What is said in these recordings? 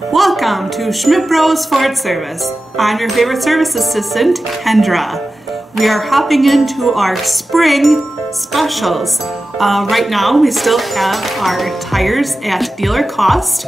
Welcome to Schmit Bros Ford Service. I'm your favorite service assistant, Kendra. We are hopping into our spring specials. Uh, right now, we still have our tires at dealer cost.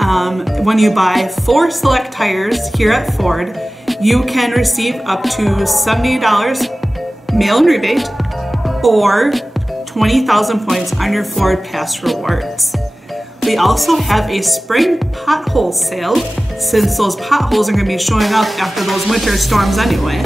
Um, when you buy four select tires here at Ford, you can receive up to $70 mail-in rebate or 20,000 points on your Ford Pass Rewards. We also have a spring pothole sale since those potholes are going to be showing up after those winter storms anyway.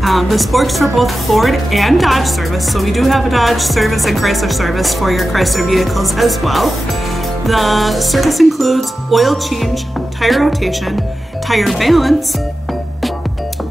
Um, this works for both Ford and Dodge service, so we do have a Dodge service and Chrysler service for your Chrysler vehicles as well. The service includes oil change, tire rotation, tire balance,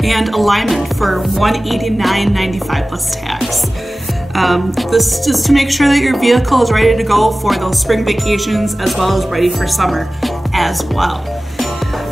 and alignment for $189.95 plus tax. Um, this is to make sure that your vehicle is ready to go for those spring vacations as well as ready for summer as well.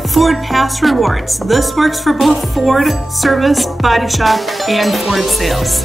Ford Pass Rewards. This works for both Ford Service, Body Shop, and Ford Sales.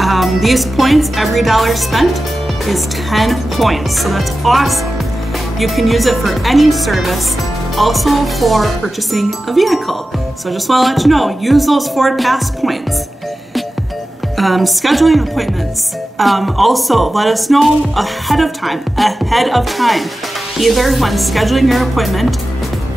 Um, these points, every dollar spent is 10 points, so that's awesome. You can use it for any service, also for purchasing a vehicle. So just want to let you know, use those Ford Pass points. Um, scheduling appointments. Um, also, let us know ahead of time, ahead of time, either when scheduling your appointment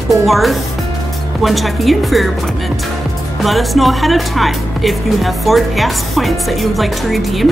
or when checking in for your appointment. Let us know ahead of time if you have Ford Pass points that you would like to redeem,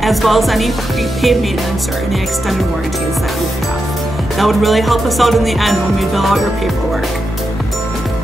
as well as any prepaid maintenance or any extended warranties that you have. That would really help us out in the end when we fill out your paperwork.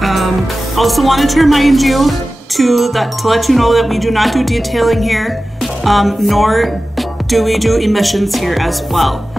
Um, also wanted to remind you to that to let you know that we do not do detailing here, um, nor do we do emissions here as well.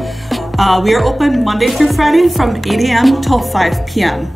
Uh, we are open Monday through Friday from 8 a.m. till 5 p.m.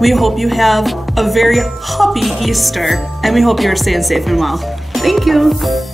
We hope you have a very happy Easter and we hope you're staying safe and well. Thank you.